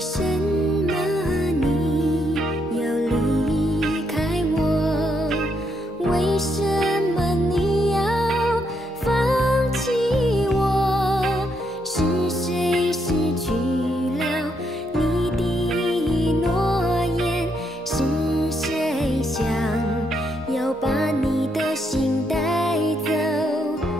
为什么你要离开我？为什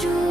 you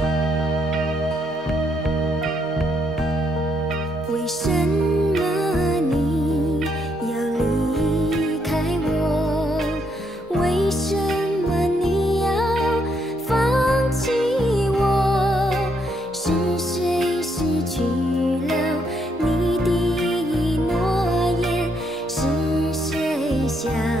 家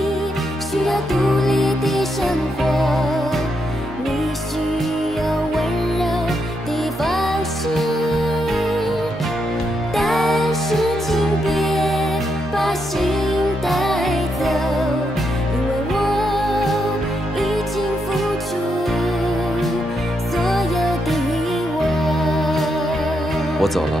我走了，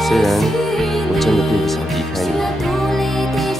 虽然我真的并不想离开你，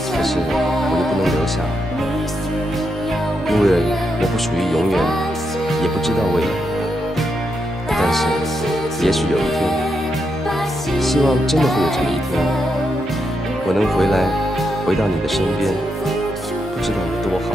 可是我又不能留下，因为我不属于永远，也不知道未来。但是，也许有一天，希望真的会有这么一天，我能回来，回到你的身边，不知道有多好。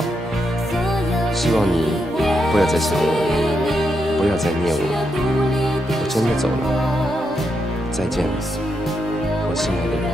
希望你不要再想我，不要再念我，我真的走了。再见，我心爱的人。